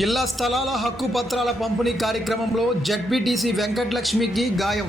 ఇళ్ళ స్థలాల హక్కు పత్రాల పంపిణీ కార్యక్రమంలో జడ్పీటీసీ వెంకటలక్ష్మికి గాయం.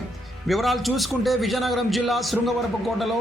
వివరాలు చూసుకుంటే విజయనగరం జిల్లా శృంగవరపకోటలో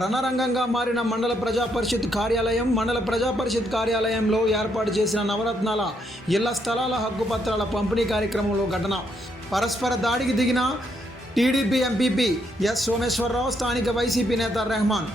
రణరంగంగా మారిన మండల ప్రజా పరిషత్ కార్యాలయం మండల ప్రజా పరిషత్ కార్యాలయంలో ఏర్పాటు చేసిన నవరత్నాల ఇళ్ళ స్థలాల హక్కు పత్రాల పంపిణీ కార్యక్రమంలో ఘటన. పరస్పర దాడికి దిగిన టీడీపీ ఎంపీపీ ఎస్ సోమేశ్వరరావు స్థానిక వైసీపీ నేత రెహమాన్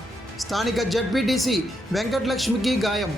స్థానిక జడ్పీటీసీ వెంకటలక్ష్మికి గాయం.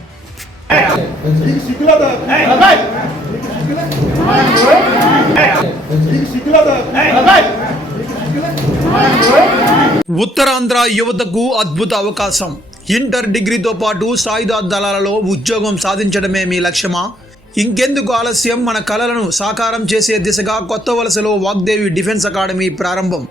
ఉత్తరాంధ్ర యువతకు అద్భుత అవకాశం. ఇంటర్ డిగ్రీతో పాటు సాయుధ దళాలలో ఉద్యోగం సాధించడమే మీ లక్ష్యమా? ఇంకెందుకు ఆలస్యం? మన కళలను సాకారం చేసే దిశగా కొత్త వలసలో వాగ్దేవి డిఫెన్స్ అకాడమీ ప్రారంభం.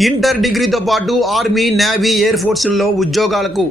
ఇంటర్ డిగ్రీతో పాటు ఆర్మీ నేవీ ఎయిర్ ఫోర్సుల్లో ఉద్యోగాలకు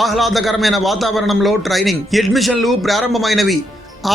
ఆహ్లాదకరమైన వాతావరణంలో ట్రైనింగ్ అడ్మిషన్లు ప్రారంభమైనవి.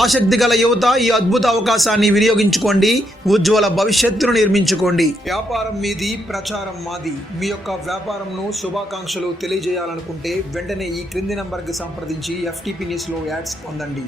ఆసక్తి గల యువత ఈ అద్భుత అవకాశాన్ని వినియోగించుకోండి ఉజ్వల భవిష్యత్తును నిర్మించుకోండి. వ్యాపారం మీది ప్రచారం మాది. మీ యొక్క వ్యాపారంను శుభాకాంక్షలు తెలియజేయాలనుకుంటే వెంటనే ఈ క్రింది నంబర్కి సంప్రదించి ఎఫ్టీపీ న్యూస్లో యాడ్స్ పొందండి.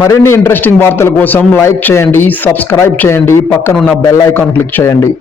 మరిన్ని ఇంట్రెస్టింగ్ వార్తల కోసం లైక్ చేయండి సబ్స్క్రైబ్ చేయండి పక్కనున్న బెల్ ఐకాన్ క్లిక్ చేయండి.